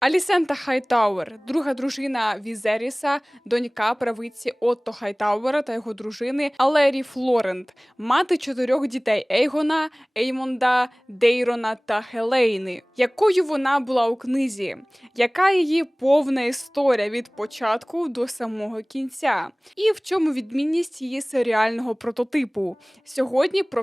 Алісента Хайтауер, друга дружина Візеріса, донька правиці Отто Хайтауера та його дружини Алері Флорент, мати чотирьох дітей Ейгона, Еймонда, Дейрона та Хелейни. Якою вона була у книзі? Яка її повна історія від початку до самого кінця? І в чому відмінність її серіального прототипу? Сьогодні про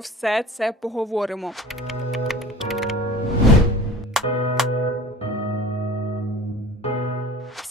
все це поговоримо.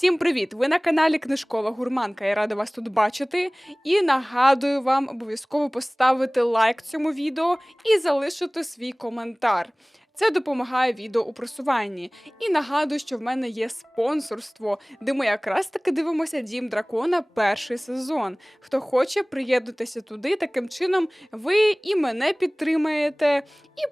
Всім привіт! Ви на каналі Книжкова Гурманка. Я рада вас тут бачити. І нагадую вам обов'язково поставити лайк цьому відео і залишити свій коментар. Це допомагає відео у просуванні. І нагадую, що в мене є спонсорство, де ми якраз таки дивимося Дім Дракона перший сезон. Хто хоче, приєднуйтеся туди. Таким чином ви і мене підтримаєте, і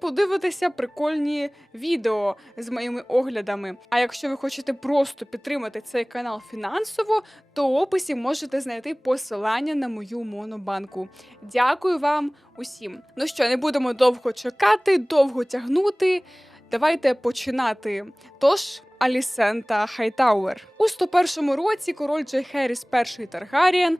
подивитеся прикольні відео з моїми оглядами. А якщо ви хочете просто підтримати цей канал фінансово, то в описі можете знайти посилання на мою монобанку. Дякую вам усім. Ну що, не будемо довго чекати, довго тягнути. Давайте починати. Тож. Алісента Хайтауер у 101 році король Джей Херіс І Таргарієн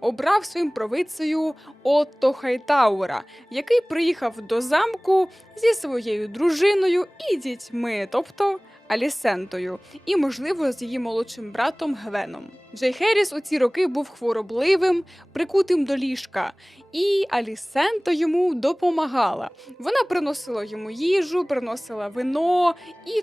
обрав своїм провицею Отто Хайтауера, який приїхав до замку зі своєю дружиною і дітьми, тобто Алісентою, і, можливо, з її молодшим братом Гвеном. Джей Херіс у ці роки був хворобливим, прикутим до ліжка, і Алісента йому допомагала. Вона приносила йому їжу, приносила вино і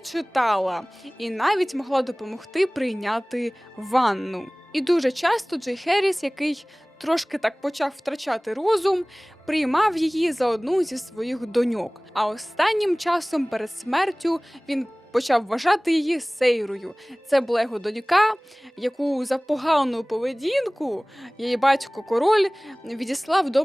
читала, і навіть могла допомогти прийняти ванну. І дуже часто Джей Херіс, який трошки так почав втрачати розум, приймав її за одну зі своїх доньок. А останнім часом перед смертю він почав вважати її сейрою. Це була його донька, яку за погану поведінку її батько король відіслав до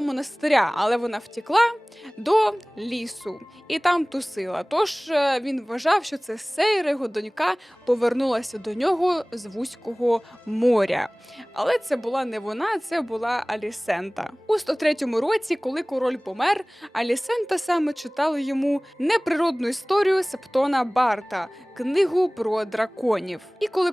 монастиря, але вона втекла до лісу і там тусила. Тож е, він вважав, що це сейра, його донька повернулася до нього з вузького моря. Але це була не вона, це була Алісента. У 103 році, коли король помер, Алісента саме читала йому неприродну історію Септона Барта, книгу про драконів. І коли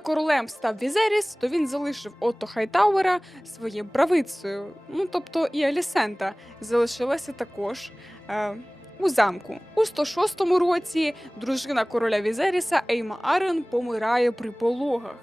королем став Візеріс, то він залишив Отто Хайтауера своєю правицею. Ну тобто і Алісента залишилася також. Е у замку у 106 році дружина короля Візеріса Ейма Арен помирає при пологах.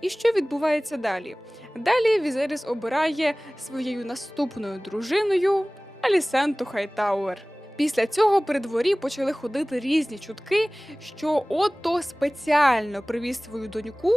І що відбувається далі? Далі Візеріс обирає своєю наступною дружиною Алісенту Хайтауер. Після цього при дворі почали ходити різні чутки, що Отто спеціально привіз свою доньку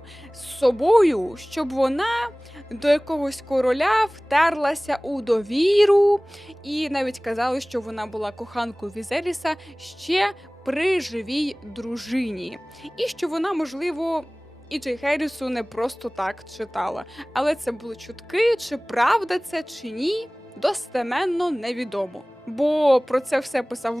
з собою, щоб вона до якогось короля втерлася у довіру, і навіть казали, що вона була коханкою Візеріса ще при живій дружині, і що вона, можливо. І Джей Херрісу не просто так читала. Але це були чутки, чи правда це, чи ні, достеменно невідомо. Бо про це все писав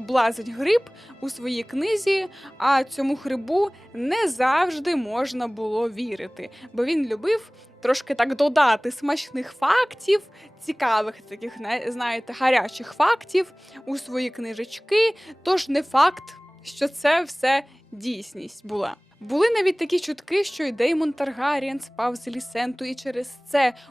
Блазень Гриб у своїй книзі, а цьому грибу не завжди можна було вірити, бо він любив трошки так додати смачних фактів, цікавих таких, знаєте, гарячих фактів у свої книжечки. Тож не факт, що це все дійсність була. Були навіть такі чутки, що й Деймон Таргарієн спав з Лісенту, і через це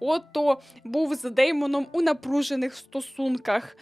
Отто був з Деймоном у напружених стосунках.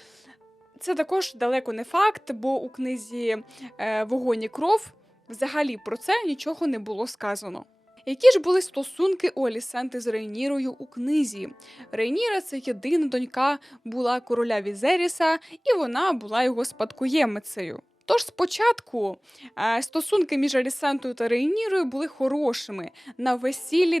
Це також далеко не факт, бо у книзі е, Вогонь і кров взагалі про це нічого не було сказано. Які ж були стосунки у Алісенти з Рейнірою у книзі? Рейніра це єдина донька була короля Візеріса, і вона була його спадкоємицею. Тож спочатку е, стосунки між Алісантою та Рейнірою були хорошими. На весіллі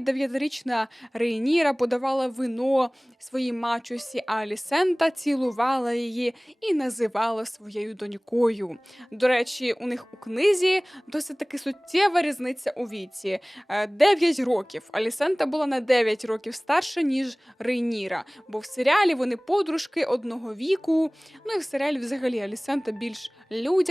дев'ятирічна Рейніра подавала вино своїй мачусі, а Алісента цілувала її і називала своєю донькою. До речі, у них у книзі досить таки суттєва різниця у віці. Е, дев'ять років. Алісента була на 9 років старша, ніж Рейніра, бо в серіалі вони подружки одного віку. Ну і в серіалі взагалі Алісента більш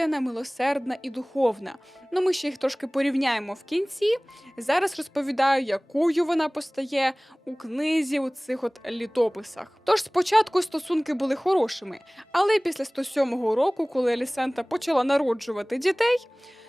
людяна, милосердна і духовна. Ну ми ще їх трошки порівняємо в кінці. Зараз розповідаю, якою вона постає у книзі у цих от літописах. Тож спочатку стосунки були хорошими, але після 107-го року, коли Елісента почала народжувати дітей.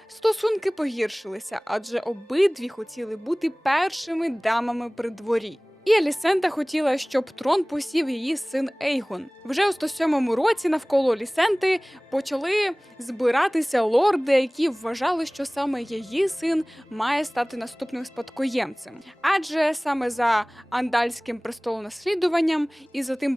стосунки погіршилися, адже обидві хотіли бути першими дамами при дворі. І Алісента хотіла, щоб трон посів її син Ейгон. Вже у 107 році навколо Алісенти почали збиратися лорди, які вважали, що саме її син має стати наступним спадкоємцем. Адже саме за андальським престолонаслідуванням і за тим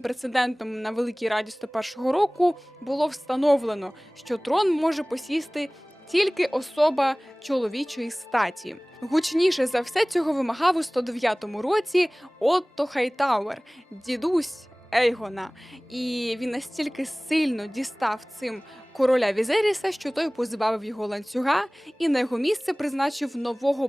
прецедентом на Великій Раді 101 року було встановлено, що трон може посісти тільки особа чоловічої статі. Гучніше за все цього вимагав у 109 році Отто Хайтауер, дідусь Ейгона. І він настільки сильно дістав цим короля Візеріса, що той позбавив його ланцюга і на його місце призначив нового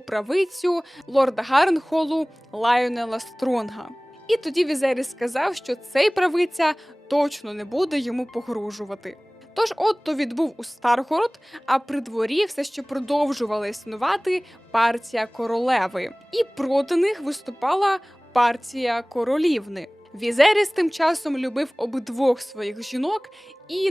правицю лорда Гарнхолу Лайонела Стронга. І тоді Візеріс сказав, що цей правиця точно не буде йому погрожувати. Тож Отто відбув у Старгород, а при дворі все ще продовжувала існувати партія королеви, і проти них виступала партія королівни. Візеріс тим часом любив обидвох своїх жінок і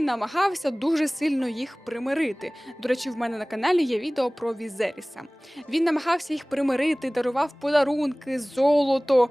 намагався дуже сильно їх примирити. До речі, в мене на каналі є відео про Візеріса. Він намагався їх примирити, дарував подарунки, золото,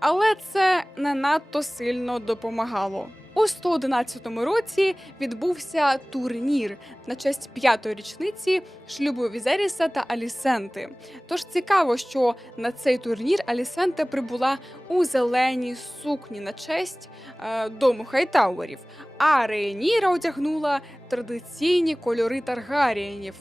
але це не надто сильно допомагало. У 111 році відбувся турнір на честь п'ятої річниці шлюбу Візеріса та Алісенти. Тож цікаво, що на цей турнір Алісента прибула у зеленій сукні на честь е, дому Хайтауерів, а Рейніра одягнула традиційні кольори Таргарієнів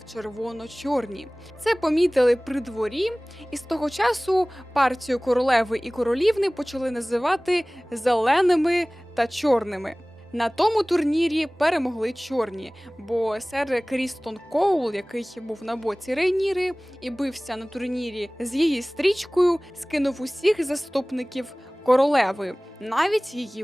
червоно-чорні. Це помітили при дворі, і з того часу партію королеви і королівни почали називати зеленими та чорними. На тому турнірі перемогли чорні, бо сер Крістон Коул, який був на боці Рейніри і бився на турнірі з її стрічкою, скинув усіх заступників королеви, навіть її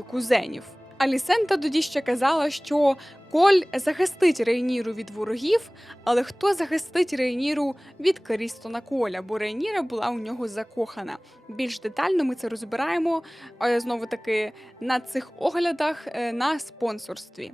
кузенів. Алісента тоді ще казала, що Коль захистить Рейніру від ворогів, але хто захистить Рейніру від Крістона Коля, бо Рейніра була у нього закохана. Більш детально ми це розбираємо е, знову таки на цих оглядах е, на спонсорстві.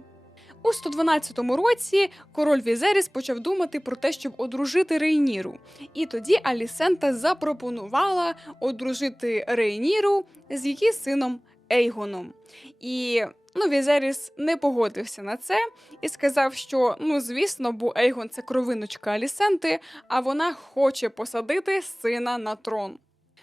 У 112 році король Візеріс почав думати про те, щоб одружити Рейніру. І тоді Алісента запропонувала одружити Рейніру з її сином Ейгоном. І ну, Візеріс не погодився на це і сказав, що ну, звісно, бо Ейгон це кровиночка Алісенти, а вона хоче посадити сина на трон.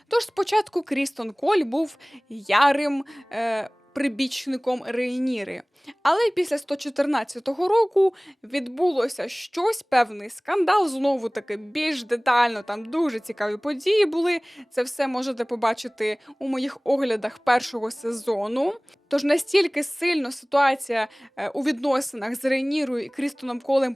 Тож спочатку Крістон Коль був ярим е, прибічником Рейніри. Але після 114 року відбулося щось, певний скандал. Знову таки більш детально, там дуже цікаві події були. Це все можете побачити у моїх оглядах першого сезону. Тож настільки сильно ситуація е, у відносинах з Рейнірою і Крістоном Колем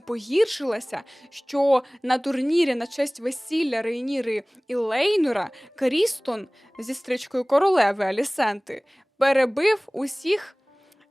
погіршилася, що на турнірі на честь весілля Рейніри і Лейнора Крістон зі стрічкою королеви Алісенти перебив усіх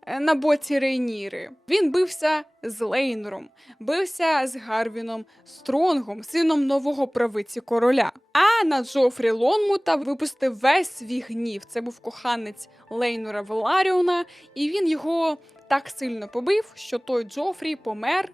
е, на боці Рейніри. Він бився з Лейнером, бився з Гарвіном Стронгом, сином нового правиці короля. А на Джофрі Лонмута випустив весь свій гнів. Це був коханець Лейнора Веларіона, і він його так сильно побив, що той Джофрі помер.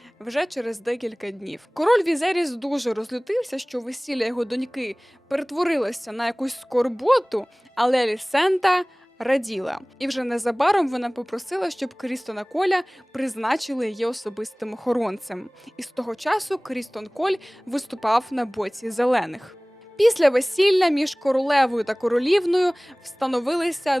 Вже через декілька днів король Візеріс дуже розлютився, що весілля його доньки перетворилося на якусь скорботу, але Лісента раділа. І вже незабаром вона попросила, щоб Крістона Коля призначили її особистим охоронцем. І з того часу Крістон Коль виступав на боці зелених. Після весілля між королевою та королівною встановилися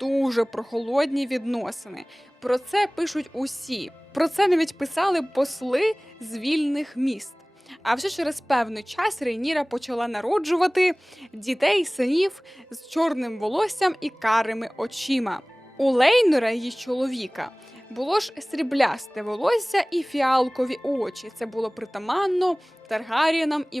дуже прохолодні відносини. Про це пишуть усі. Про це навіть писали посли з вільних міст. А вже через певний час Рейніра почала народжувати дітей, синів з чорним волоссям і карими очима. У Лейнора, її чоловіка, було ж сріблясте волосся і фіалкові очі. Це було притаманно Таргарієнам і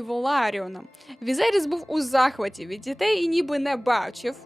Воларіонам. Візеріс був у захваті від дітей і ніби не бачив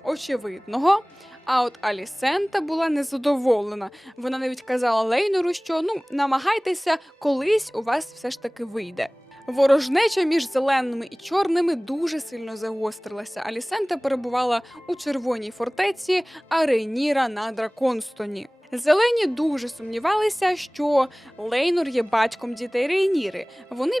очевидного. А от Алісента була незадоволена. Вона навіть казала Лейнору, що ну намагайтеся, колись у вас все ж таки вийде. Ворожнеча між зеленими і чорними дуже сильно загострилася. Алісента перебувала у червоній фортеці, а Рейніра на Драконстоні. Зелені дуже сумнівалися, що Лейнор є батьком дітей Рейніри. Вони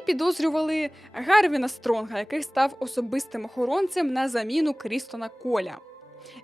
підозрювали Гарвіна Стронга, який став особистим охоронцем на заміну Крістона Коля.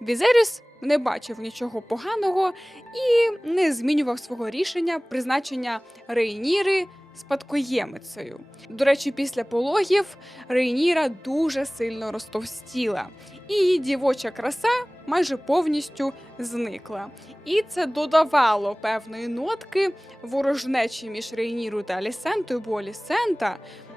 Візеріс не бачив нічого поганого і не змінював свого рішення призначення Рейніри спадкоємицею. До речі, після пологів Рейніра дуже сильно розтовстіла, і її дівоча краса майже повністю зникла. І це додавало певної нотки ворожнечі між Рейнірою та Алісентою, бо Алісента,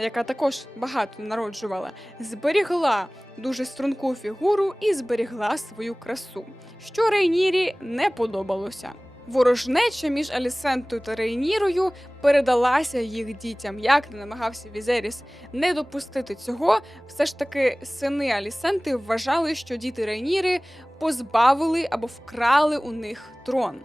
яка також багато народжувала, зберігла дуже струнку фігуру і зберігла свою красу, що Рейнірі не подобалося. Ворожнеча між Алісентою та Рейнірою передалася їх дітям. Як не намагався Візеріс не допустити цього, все ж таки сини Алісенти вважали, що діти Рейніри позбавили або вкрали у них трон.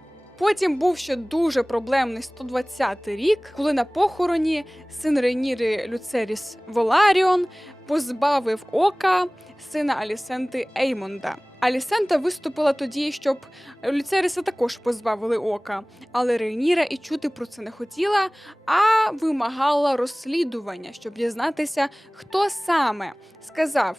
Потім був ще дуже проблемний 120-й рік, коли на похороні син Рейніри Люцеріс Воларіон позбавив ока сина Алісенти Еймонда. Алісента виступила тоді, щоб Люцеріса також позбавили ока, але Рейніра і чути про це не хотіла, а вимагала розслідування, щоб дізнатися, хто саме сказав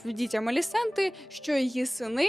дітям Алісенти, що її сини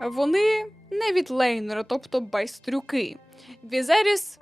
вони не від Лейнера, тобто байстрюки. Візеріс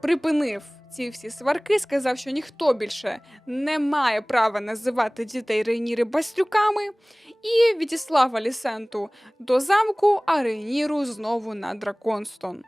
припинив ці всі сварки, сказав, що ніхто більше не має права називати дітей Рейніри бастрюками, і відіслав Алісенту до замку, а Рейніру знову на Драконстон.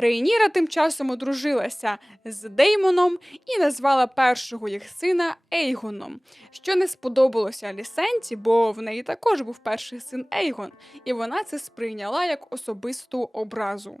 Рейніра тим часом одружилася з Деймоном і назвала першого їх сина Ейгоном, що не сподобалося Алісенті, бо в неї також був перший син Ейгон, і вона це сприйняла як особисту образу.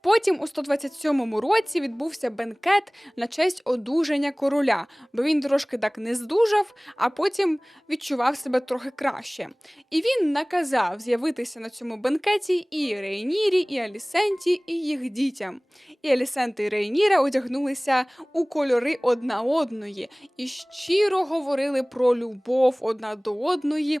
Потім у 127 році відбувся бенкет на честь одужання короля, бо він трошки так не здужав, а потім відчував себе трохи краще. І він наказав з'явитися на цьому бенкеті і Рейнірі, і Алісенті, і їх дітям. І Алісенти і Рейніра одягнулися у кольори одна одної і щиро говорили про любов одна до одної.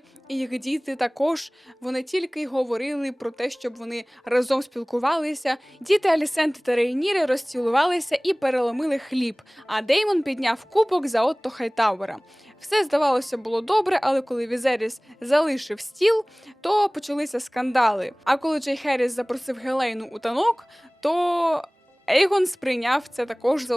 І їх діти також вони тільки й говорили про те, щоб вони разом спілкувалися. Діти Алісенти та Рейніри розцілувалися і переломили хліб, а Деймон підняв кубок за Отто Хайтауера. Все здавалося було добре, але коли Візеріс залишив стіл, то почалися скандали. А коли Джей Херріс запросив Гелейну у танок, то Ейгон сприйняв це також за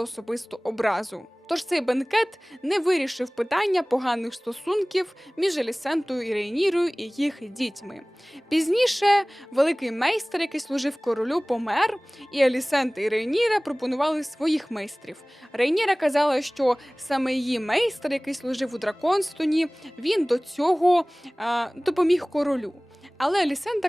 особисту образу. Тож цей бенкет не вирішив питання поганих стосунків між Елісентою і Рейнірою і їх дітьми. Пізніше великий майстер, який служив королю, помер, і Елісента і Рейніра пропонували своїх майстрів. Рейніра казала, що саме її майстер, який служив у Драконстоні, він до цього а, допоміг королю. Але Алісента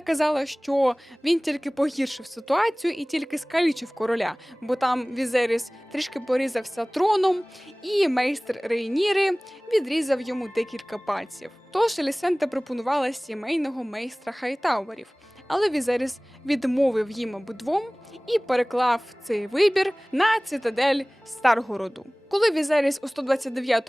казала, що він тільки погіршив ситуацію і тільки скалічив короля, бо там Візеріс трішки порізався троном, і майстер Рейніри відрізав йому декілька пальців. Тож Алісента пропонувала сімейного майстра Хайтауерів. Але Візеріс відмовив їм обидвом і переклав цей вибір на цитадель Старгороду. Коли Візеріс у 129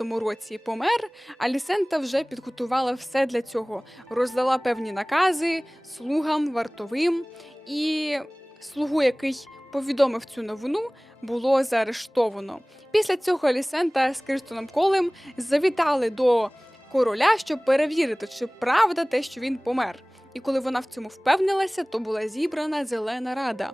році помер, Алісента вже підготувала все для цього, роздала певні накази слугам, вартовим, і слугу, який повідомив цю новину, було заарештовано. Після цього Алісента з Кристоном Колем завітали до короля, щоб перевірити, чи правда те, що він помер. І коли вона в цьому впевнилася, то була зібрана зелена рада,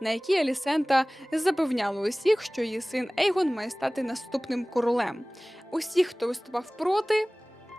на якій Алісента запевняла усіх, що її син Ейгон має стати наступним королем. Усіх, хто виступав проти,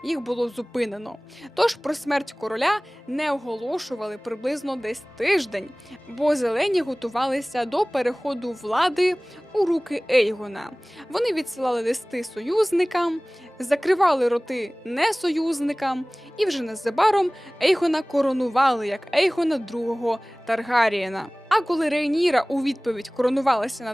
їх було зупинено. Тож про смерть короля не оголошували приблизно десь тиждень, бо зелені готувалися до переходу влади у руки Ейгона. Вони відсилали листи союзникам, закривали роти несоюзникам, і вже незабаром Ейгона коронували як Ейгона II Таргарієна. А коли Рейніра у відповідь коронувалася на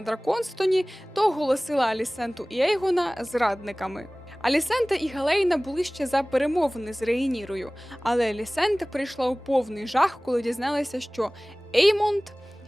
Драконстоні, то оголосила Алісенту і Ейгона зрадниками. Алісента і Галейна були ще за перемовини з Рейнірою, але Алісента прийшла у повний жах, коли дізналася, що Еймонд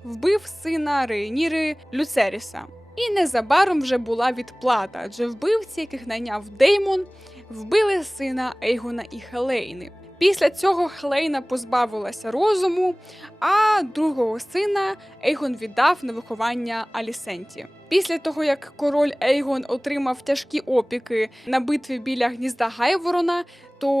вбив сина Рейніри Люцеріса. І незабаром вже була відплата, адже вбивці, яких найняв Деймон, вбили сина Ейгона і Хелейни. Після цього Хелейна позбавилася розуму, а другого сина Ейгон віддав на виховання Алісенті. Після того, як король Ейгон отримав тяжкі опіки на битві біля гнізда Гайворона, то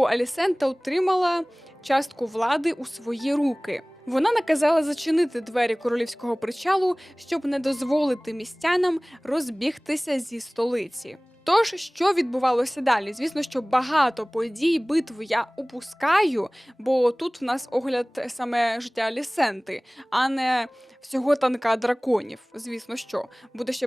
Алісента отримала частку влади у свої руки. Вона наказала зачинити двері королівського причалу, щоб не дозволити містянам розбігтися зі столиці. Тож, що відбувалося далі? Звісно, що багато подій, битв я упускаю, бо тут в нас огляд саме життя Лісенти, а не всього танка драконів. Звісно, що буде ще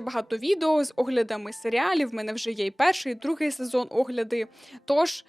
багато відео з оглядами серіалів. В мене вже є і перший, і другий сезон огляди. Тож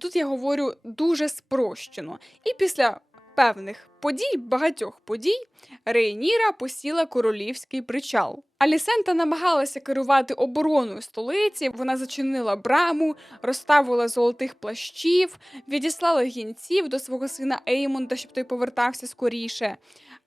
тут я говорю дуже спрощено. І після певних подій, багатьох подій, Рейніра посіла королівський причал. Алісента намагалася керувати обороною столиці. Вона зачинила браму, розставила золотих плащів, відіслала гінців до свого сина Еймонда, щоб той повертався скоріше.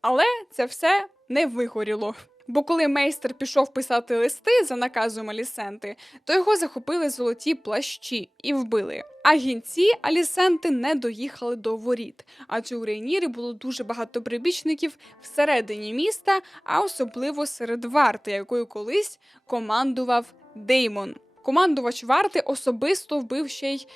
Але це все не вигоріло. Бо коли майстер пішов писати листи за наказом Алісенти, то його захопили золоті плащі і вбили. А гінці Алісенти не доїхали до воріт, адже у Рейнірі було дуже багато прибічників всередині міста, а особливо серед варти, якою колись командував Деймон. Командувач варти особисто вбив ще й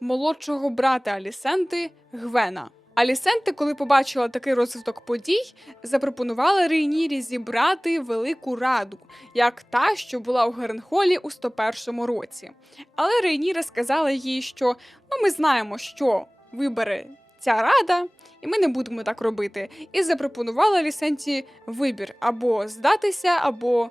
молодшого брата Алісенти Гвена. Алісенте, коли побачила такий розвиток подій, запропонувала Рейнірі зібрати велику раду, як та, що була у Гернхолі у 101 році. Але Рейніра сказала їй, що ну ми знаємо, що вибере ця рада, і ми не будемо так робити. І запропонувала Лісенті вибір або здатися, або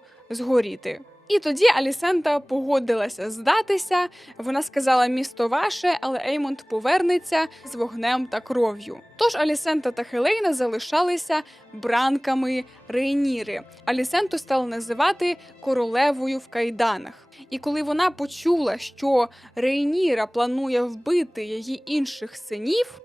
згоріти. І тоді Алісента погодилася здатися. Вона сказала місто ваше, але Еймонд повернеться з вогнем та кров'ю. Тож Алісента та Хелейна залишалися бранками Рейніри. Алісенту стали називати королевою в кайданах. І коли вона почула, що Рейніра планує вбити її інших синів,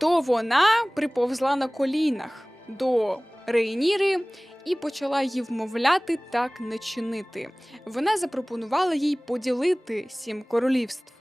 то вона приповзла на колінах до Рейніри і почала її вмовляти так не чинити. Вона запропонувала їй поділити сім королівств.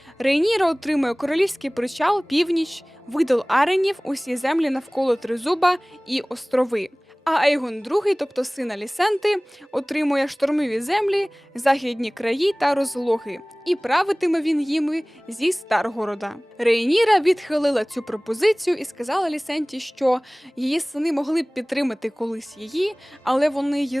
Рейніра отримує королівський причал, північ, видол аренів, усі землі навколо Тризуба і острови. А Ейгон II, тобто син Алісенти, отримує штормові землі, західні краї та розлоги, і правитиме він їми зі Старгорода. Рейніра відхилила цю пропозицію і сказала Лісенті, що її сини могли б підтримати колись її, але вони її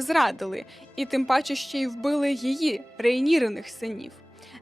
зрадили, і тим паче ще й вбили її рейніриних синів.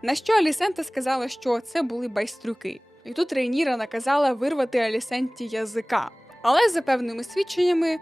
На що Алісента сказала, що це були байстрюки. І тут Рейніра наказала вирвати Алісенті язика. Але за певними свідченнями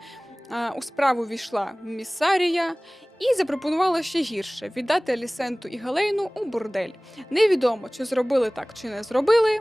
у справу війшла місарія і запропонувала ще гірше віддати Алісенту і Галейну у бордель. Невідомо, чи зробили так, чи не зробили,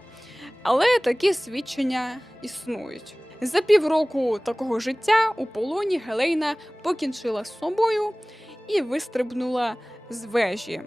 але такі свідчення існують. За півроку такого життя у полоні Гелейна покінчила з собою і вистрибнула з вежі.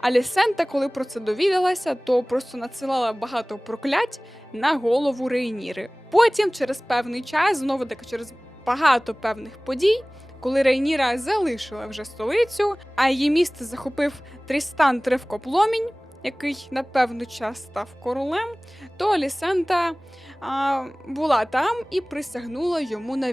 Алісента, коли про це довідалася, то просто надсилала багато проклять на голову Рейніри. Потім, через певний час, знову таки через багато певних подій, коли Рейніра залишила вже столицю, а її місце захопив Трістан Тривкопломінь, який на певний час став королем, то Алісента а, була там і присягнула йому на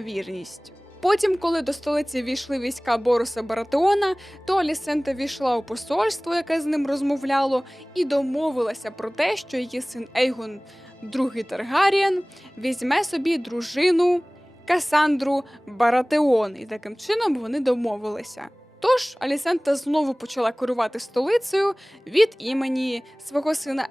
вірність. Потім, коли до столиці війшли війська Боруса Баратеона, то Алісента війшла у посольство, яке з ним розмовляло, і домовилася про те, що її син Ейгон, другий Таргарієн, візьме собі дружину Касандру Баратеон, і таким чином вони домовилися. Тож Алісента знову почала керувати столицею від імені свого сина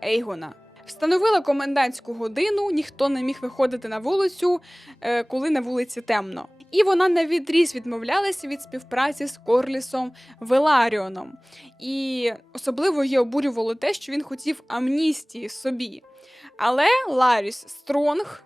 Ейгона. Встановила комендантську годину, ніхто не міг виходити на вулицю, е, коли на вулиці темно. І вона на відріз відмовлялася від співпраці з Корлісом Веларіоном. І особливо її обурювало те, що він хотів амністії собі. Але Ларіс Стронг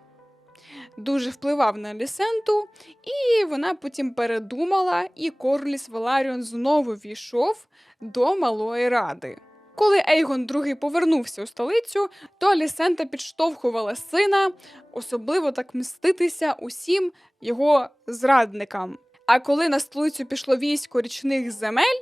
дуже впливав на Лісенту, і вона потім передумала, і Корліс Веларіон знову війшов до Малої Ради. Коли Ейгон II повернувся у столицю, то Алісента підштовхувала сина, особливо так мститися усім його зрадникам. А коли на столицю пішло військо річних земель,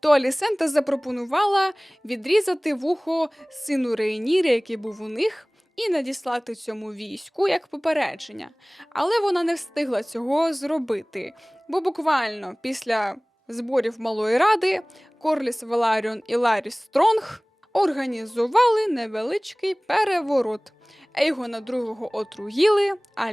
то Алісента запропонувала відрізати вухо сину Рейніри, який був у них, і надіслати цьому війську як попередження. Але вона не встигла цього зробити, бо буквально після зборів Малої Ради Корліс Веларіон і Ларі Стронг організували невеличкий переворот. Ейгона другого отруїли, а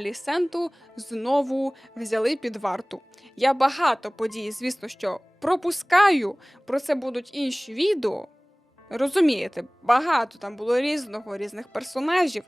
Лісенту знову взяли під варту. Я багато подій, звісно, що пропускаю. Про це будуть інші відео. Розумієте, багато там було різного, різних персонажів.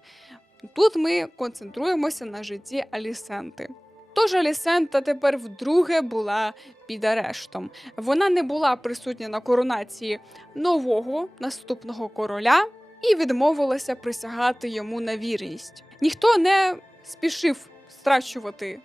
Тут ми концентруємося на житті Алісенти. Тож Алісента тепер вдруге була під арештом. Вона не була присутня на коронації нового наступного короля і відмовилася присягати йому на вірність. Ніхто не спішив страчувати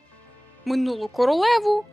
минулу королеву,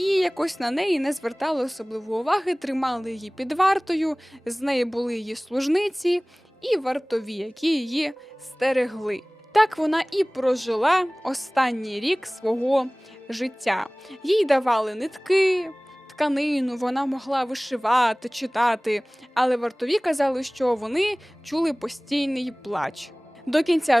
якось на неї не звертали особливої уваги, тримали її під вартою, з неї були її служниці і вартові, які її стерегли. Так вона і прожила останній рік свого життя. Їй давали нитки, тканину, вона могла вишивати, читати, але вартові казали, що вони чули постійний плач. До кінця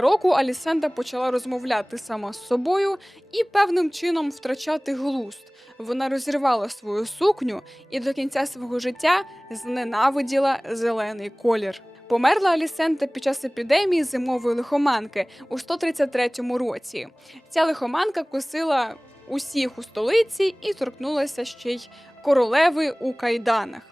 року Алісенда почала розмовляти сама з собою і певним чином втрачати глузд. Вона розірвала свою сукню і до кінця свого життя зненавиділа зелений колір. Померла Алісента під час епідемії зимової лихоманки у 133 році. Ця лихоманка косила усіх у столиці і торкнулася ще й королеви у кайданах.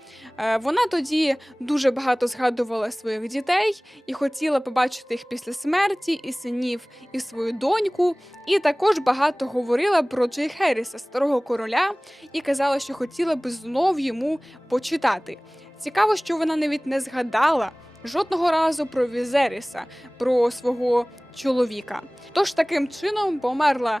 Е, Вона тоді дуже багато згадувала своїх дітей і хотіла побачити їх після смерті, і синів, і свою доньку. І також багато говорила про Джей Херріса, старого короля, і казала, що хотіла би знов йому почитати. Цікаво, що вона навіть не згадала жодного разу про Візеріса, про свого чоловіка. Тож таким чином померла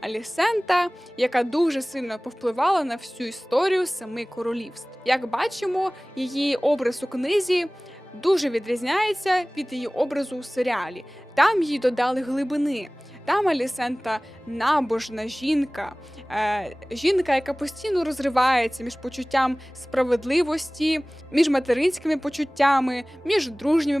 Алісента, яка дуже сильно повпливала на всю історію семи королівств. Як бачимо, її образ у книзі дуже відрізняється від її образу у серіалі. Там їй додали глибини. Там Алісента набожна жінка, е, жінка, яка постійно розривається між почуттям справедливості, між материнськими почуттями, між дружніми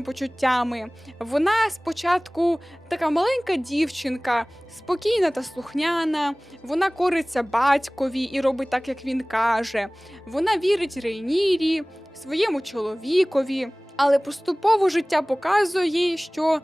почуттями. Вона спочатку така маленька дівчинка, спокійна та слухняна. Вона кориться батькові і робить так, як він каже. Вона вірить Рейнірі, своєму чоловікові, але поступово життя показує їй, що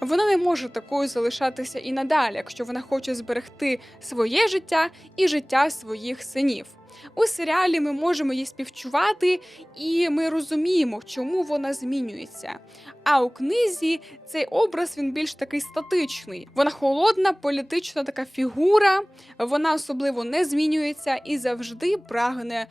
вона не може такою залишатися і надалі, якщо вона хоче зберегти своє життя і життя своїх синів. У серіалі ми можемо її співчувати, і ми розуміємо, чому вона змінюється. А у книзі цей образ він більш такий статичний. Вона холодна, політична така фігура, вона особливо не змінюється і завжди прагне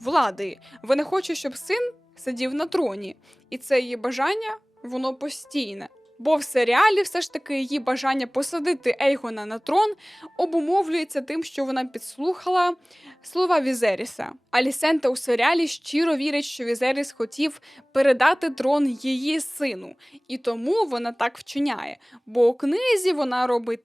влади. Вона хоче, щоб син сидів на троні, і це її бажання, воно постійне. Бо в серіалі все ж таки її бажання посадити Ейгона на трон обумовлюється тим, що вона підслухала слова Візеріса. Алісента у серіалі щиро вірить, що Візеріс хотів передати трон її сину, і тому вона так вчиняє. Бо у книзі вона робить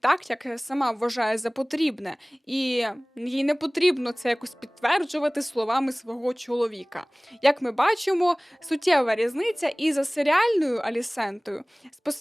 так, як сама вважає за потрібне, і їй не потрібно це якось підтверджувати словами свого чоловіка. Як ми бачимо, суттєва різниця і за серіальною Алісентою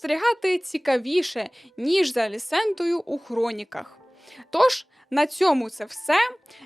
спостерігати цікавіше, ніж за Алісентою у хроніках. Тож, на цьому це все.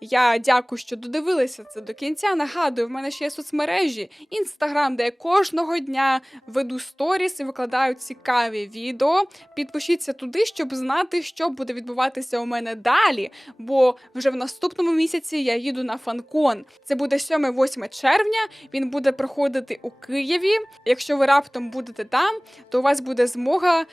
Я дякую, що додивилися це до кінця. Нагадую, в мене ще є соцмережі, інстаграм, де я кожного дня веду сторіс і викладаю цікаві відео. Підпишіться туди, щоб знати, що буде відбуватися у мене далі. Бо вже в наступному місяці я їду на фанкон. Це буде 7-8 червня. Він буде проходити у Києві. Якщо ви раптом будете там, то у вас буде змога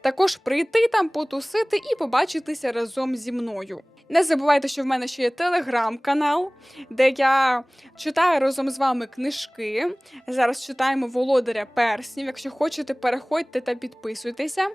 також прийти там, потусити і побачитися разом зі мною. Не забувайте, що в мене ще є телеграм-канал, де я читаю разом з вами книжки. Зараз читаємо Володаря Перснів. Якщо хочете, переходьте та підписуйтеся.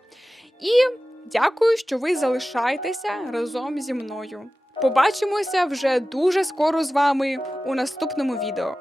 І дякую, що ви залишаєтеся разом зі мною. Побачимося вже дуже скоро з вами у наступному відео.